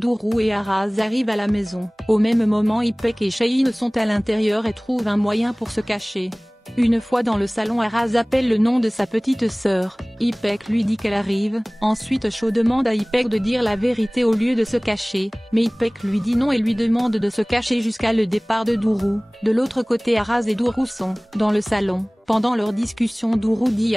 Dourou et Araz arrivent à la maison. Au même moment Ipek et Shaheen sont à l'intérieur et trouvent un moyen pour se cacher. Une fois dans le salon Araz appelle le nom de sa petite sœur, Ipek lui dit qu'elle arrive, ensuite Cho demande à Ipek de dire la vérité au lieu de se cacher, mais Ipek lui dit non et lui demande de se cacher jusqu'à le départ de Dourou. De l'autre côté Araz et Dourou sont, dans le salon, pendant leur discussion Dourou dit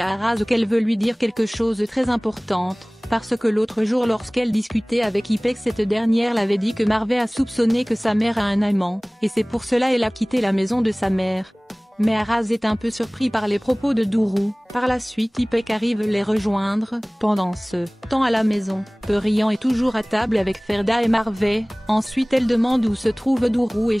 à Araz qu'elle veut lui dire quelque chose de très importante, parce que l'autre jour lorsqu'elle discutait avec Ipek cette dernière l'avait dit que Marvey a soupçonné que sa mère a un amant, et c'est pour cela elle a quitté la maison de sa mère. Mais Araz est un peu surpris par les propos de Dourou. Par la suite Ipek arrive les rejoindre. Pendant ce temps à la maison, Perian est toujours à table avec Ferda et Marvey. Ensuite elle demande où se trouvent Dourou et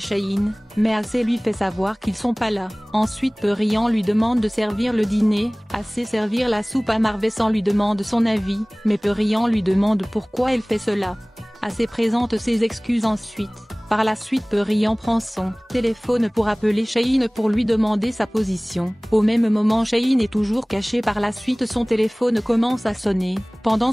Shaheen, mais Assez lui fait savoir qu'ils sont pas là. Ensuite Perian lui demande de servir le dîner, Assez servir la soupe à Marvey sans lui demande son avis, mais Perian lui demande pourquoi elle fait cela. Assez présente ses excuses ensuite. Par la suite Perian prend son téléphone pour appeler Shaheen pour lui demander sa position. Au même moment Shaheen est toujours caché par la suite son téléphone commence à sonner. Pendant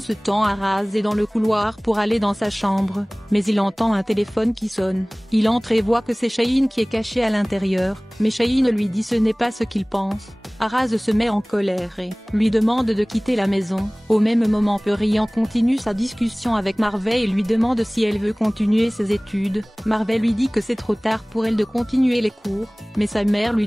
ce temps Araz est dans le couloir pour aller dans sa chambre, mais il entend un téléphone qui sonne. Il entre et voit que c'est Shaheen qui est caché à l'intérieur, mais Shaheen lui dit ce n'est pas ce qu'il pense. Araz se met en colère et lui demande de quitter la maison. Au même moment Perian continue sa discussion avec Marvey et lui demande si elle veut continuer ses études. Marvey lui dit que c'est trop tard pour elle de continuer les cours, mais sa mère lui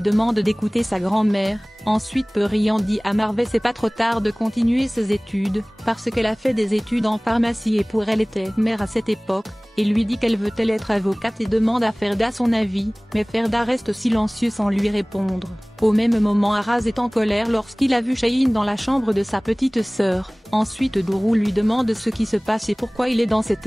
demande d'écouter sa grand-mère. Ensuite Perian dit à Marvey c'est pas trop tard de continuer ses études, parce qu'elle a fait des études en pharmacie et pour elle était mère à cette époque, et lui dit qu'elle veut-elle être avocate et demande à Ferda son avis, mais Ferda reste silencieux sans lui répondre. Au même moment Araz est en colère lorsqu'il a vu Shaheen dans la chambre de sa petite sœur. Ensuite Dourou lui demande ce qui se passe et pourquoi il est dans cet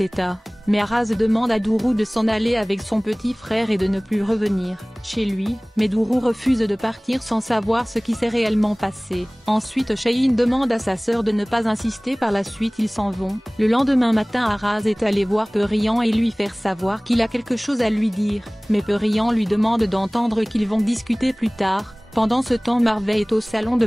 état. Mais demande à Dourou de s'en aller avec son petit frère et de ne plus revenir chez lui, mais Dourou refuse de partir sans savoir ce qui s'est réellement passé. Ensuite Shaheen demande à sa sœur de ne pas insister par la suite ils s'en vont. Le lendemain matin Araz est allé voir Perian et lui faire savoir qu'il a quelque chose à lui dire, mais Perian lui demande d'entendre qu'ils vont discuter plus tard. Pendant ce temps Marvey est au salon de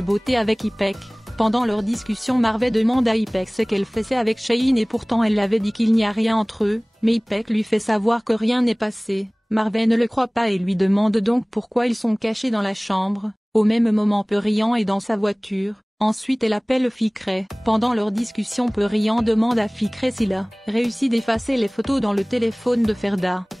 beauté avec Ipek. Pendant leur discussion Marvey demande à Ipek ce qu'elle faisait avec Shaheen et pourtant elle avait dit qu'il n'y a rien entre eux, mais Ipek lui fait savoir que rien n'est passé. Marvey ne le croit pas et lui demande donc pourquoi ils sont cachés dans la chambre. Au même moment Perian est dans sa voiture, ensuite elle appelle Ficret. Pendant leur discussion Perian demande à Ficret s'il a réussi d'effacer les photos dans le téléphone de Ferda.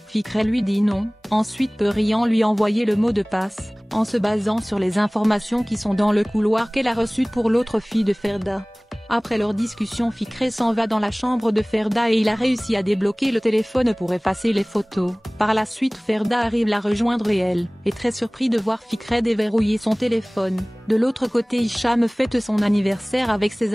Ficret lui dit non, ensuite Perian lui envoyait le mot de passe, en se basant sur les informations qui sont dans le couloir qu'elle a reçues pour l'autre fille de Ferda. Après leur discussion Ficré s'en va dans la chambre de Ferda et il a réussi à débloquer le téléphone pour effacer les photos. Par la suite Ferda arrive la rejoindre et elle est très surpris de voir Ficré déverrouiller son téléphone. De l'autre côté Hicham fête son anniversaire avec ses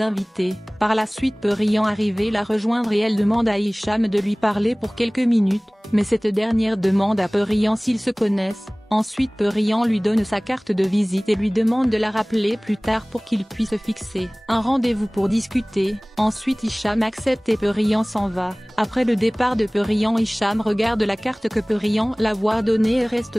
invités. Par la suite Perian arriver la rejoindre et elle demande à Hicham de lui parler pour quelques minutes, mais cette dernière demande à Perian s'ils se connaissent. Ensuite Perian lui donne sa carte de visite et lui demande de la rappeler plus tard pour qu'il puisse fixer un rendez-vous pour discuter. Ensuite Hicham accepte et Perian s'en va. Après le départ de Perian Hicham regarde la carte que Perian l'avoir donnée et reste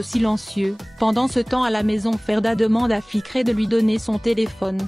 silencieux. Pendant ce temps à la maison Ferda demande à Ficré de lui donner son téléphone.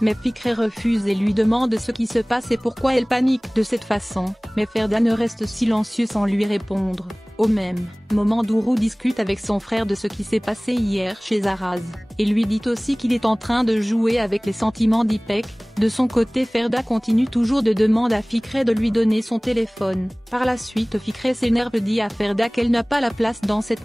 Mais Ficré refuse et lui demande ce qui se passe et pourquoi elle panique de cette façon, mais Ferda ne reste silencieux sans lui répondre. Au même moment Dourou discute avec son frère de ce qui s'est passé hier chez Araz, et lui dit aussi qu'il est en train de jouer avec les sentiments d'Ipek. De son côté Ferda continue toujours de demander à Ficré de lui donner son téléphone. Par la suite Ficré s'énerve dit à Ferda qu'elle n'a pas la place dans cette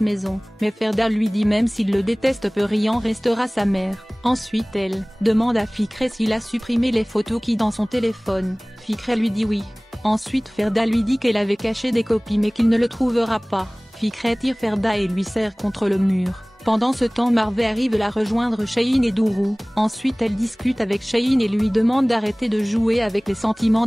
maison, mais Ferda lui dit même s'il le déteste Perian restera sa mère. Ensuite elle demande à Ficré s'il a supprimé les photos qui dans son téléphone. Ficré lui dit oui. Ensuite Ferda lui dit qu'elle avait caché des copies mais qu'il ne le trouvera pas. Ficret tire Ferda et lui serre contre le mur. Pendant ce temps Marvey arrive la rejoindre Shaheen et Dourou. Ensuite elle discute avec Shaheen et lui demande d'arrêter de jouer avec les sentiments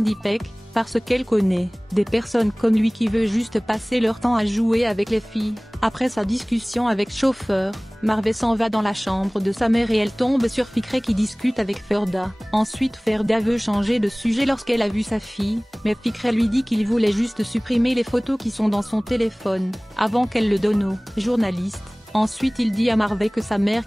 d'Ipek, parce qu'elle connaît des personnes comme lui qui veut juste passer leur temps à jouer avec les filles. Après sa discussion avec chauffeur, Marvey s'en va dans la chambre de sa mère et elle tombe sur Ficré qui discute avec Ferda. Ensuite Ferda veut changer de sujet lorsqu'elle a vu sa fille, mais Ficré lui dit qu'il voulait juste supprimer les photos qui sont dans son téléphone, avant qu'elle le donne aux journalistes. Ensuite il dit à Marvet que sa mère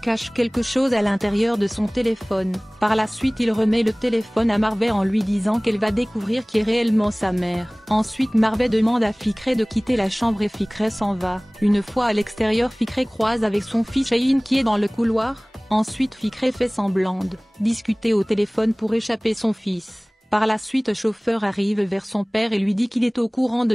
cache quelque chose à l'intérieur de son téléphone. Par la suite il remet le téléphone à Marvet en lui disant qu'elle va découvrir qui est réellement sa mère. Ensuite Marvet demande à Ficret de quitter la chambre et Ficret s'en va. Une fois à l'extérieur Ficret croise avec son fils Shane qui est dans le couloir. Ensuite Ficret fait semblant de discuter au téléphone pour échapper son fils. Par la suite chauffeur arrive vers son père et lui dit qu'il est au courant de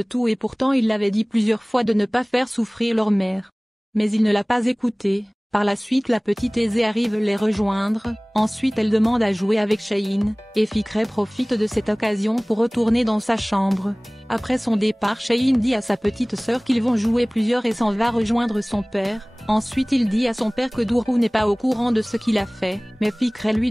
tout et pourtant il l'avait dit plusieurs fois de ne pas faire souffrir leur mère. Mais il ne l'a pas écouté, par la suite la petite aisée arrive les rejoindre, ensuite elle demande à jouer avec Shane, et Ficret profite de cette occasion pour retourner dans sa chambre. Après son départ Shane dit à sa petite sœur qu'ils vont jouer plusieurs et s'en va rejoindre son père, Ensuite il dit à son père que Dourou n'est pas au courant de ce qu'il a fait, mais Ficret lui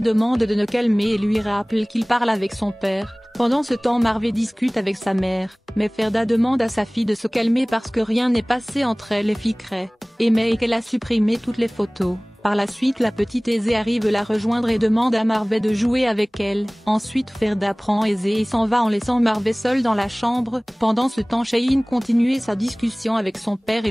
demande de ne calmer et lui rappelle qu'il parle avec son père. Pendant ce temps Marvé discute avec sa mère, mais Ferda demande à sa fille de se calmer parce que rien n'est passé entre elle et Ficret, et mais qu'elle a supprimé toutes les photos. Par la suite la petite Aisée arrive la rejoindre et demande à Marvet de jouer avec elle. Ensuite Ferda prend Aisée et s'en va en laissant Marvet seul dans la chambre. Pendant ce temps Shane continue sa discussion avec son père et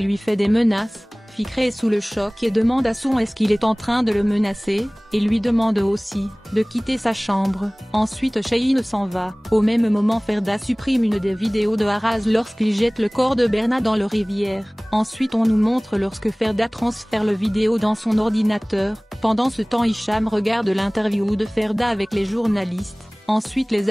lui fait des menaces. Ficret est sous le choc et demande à son est-ce qu'il est en train de le menacer, et lui demande aussi, de quitter sa chambre. Ensuite Shane s'en va. Au même moment Ferda supprime une des vidéos de Haraz lorsqu'il jette le corps de Bernard dans le rivière. Ensuite on nous montre lorsque Ferda transfère le vidéo dans son ordinateur. Pendant ce temps Hicham regarde l'interview de Ferda avec les journalistes. Ensuite les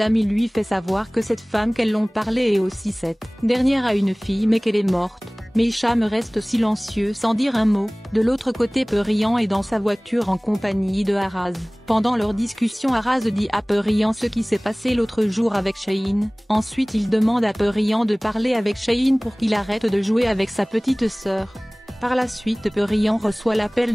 amis lui fait savoir que cette femme qu'elles l'ont parlé est aussi cette dernière a une fille mais qu'elle est morte mais Hicham reste silencieux sans dire un mot. De l'autre côté Perian est dans sa voiture en compagnie de Haraz. Pendant leur discussion Haraz dit à Perian ce qui s'est passé l'autre jour avec Shaheen. Ensuite il demande à Perian de parler avec Shaheen pour qu'il arrête de jouer avec sa petite sœur. Par la suite Perian reçoit l'appel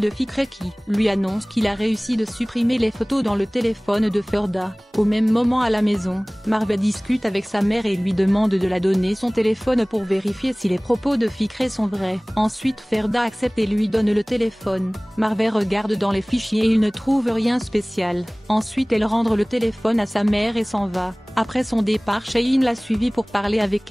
de Fikre qui lui annonce qu'il a réussi de supprimer les photos dans le téléphone de Ferda. Au même moment à la maison, Marve discute avec sa mère et lui demande de la donner son téléphone pour vérifier si les propos de Fikre sont vrais. Ensuite Ferda accepte et lui donne le téléphone. Marve regarde dans les fichiers et il ne trouve rien spécial. Ensuite elle rend le téléphone à sa mère et s'en va. Après son départ Shaheen l'a suivi pour parler avec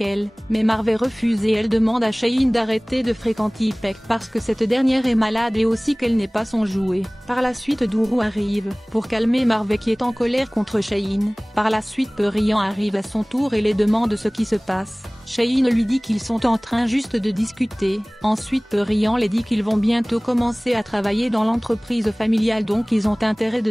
elle, mais Marve refuse et elle demande à Shaheen d'arrêter de fréquenter Ipek parce que cette dernière est malade et aussi qu'elle n'est pas son jouet. Par la suite Dourou arrive, pour calmer Marve qui est en colère contre Shaheen. Par la suite Perian arrive à son tour et les demande ce qui se passe. Shaheen lui dit qu'ils sont en train juste de discuter, ensuite Perian les dit qu'ils vont bientôt commencer à travailler dans l'entreprise familiale donc ils ont intérêt de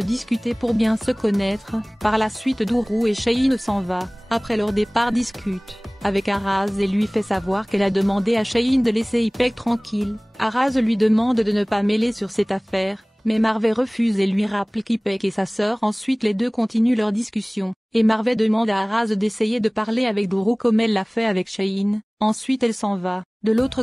discuter pour bien se connaître. Par la suite Dourou et Shaheen s'en va, après leur départ discute avec Araz et lui fait savoir qu'elle a demandé à Shaheen de laisser Ipek tranquille. Araz lui demande de ne pas mêler sur cette affaire, mais Marvet refuse et lui rappelle qu'Ipek et sa sœur. Ensuite les deux continuent leur discussion, et Marvet demande à Araz d'essayer de parler avec Dourou comme elle l'a fait avec Shaheen, ensuite elle s'en va. De l'autre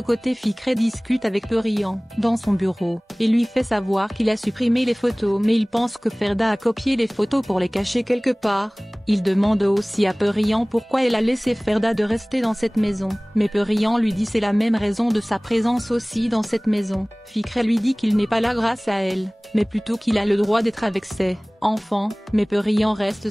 côté Ficret discute avec Perian, dans son bureau, et lui fait savoir qu'il a supprimé les photos mais il pense que Ferda a copié les photos pour les cacher quelque part. Il demande aussi à Perian pourquoi elle a laissé Ferda de rester dans cette maison, mais Perian lui dit c'est la même raison de sa présence aussi dans cette maison. Ficret lui dit qu'il n'est pas là grâce à elle, mais plutôt qu'il a le droit d'être avec ses enfants, mais Perian reste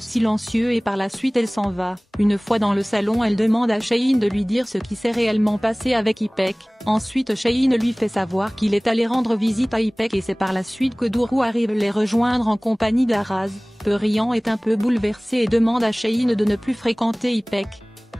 silencieux et par la suite elle s'en va. Une fois dans le salon elle demande à Shaheen de lui dire ce qui s'est réellement passé avec Ipek. Ensuite Shaheen lui fait savoir qu'il est allé rendre visite à Ipek et c'est par la suite que Dourou arrive les rejoindre en compagnie d'Araz. Perian est un peu bouleversé et demande à Shaheen de ne plus fréquenter Ipek.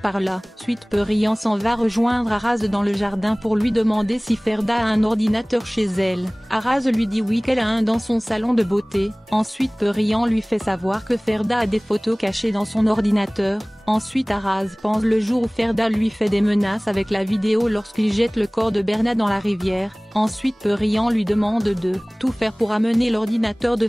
Par la suite Perian s'en va rejoindre Araz dans le jardin pour lui demander si Ferda a un ordinateur chez elle. Araz lui dit oui qu'elle a un dans son salon de beauté. Ensuite Perian lui fait savoir que Ferda a des photos cachées dans son ordinateur. Ensuite Araz pense le jour où Ferda lui fait des menaces avec la vidéo lorsqu'il jette le corps de Bernard dans la rivière. Ensuite Perian lui demande de tout faire pour amener l'ordinateur de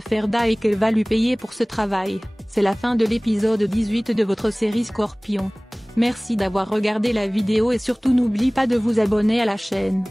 Ferda et qu'elle va lui payer pour ce travail. C'est la fin de l'épisode 18 de votre série Scorpion. Merci d'avoir regardé la vidéo et surtout n'oublie pas de vous abonner à la chaîne.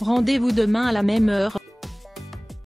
Rendez-vous demain à la même heure.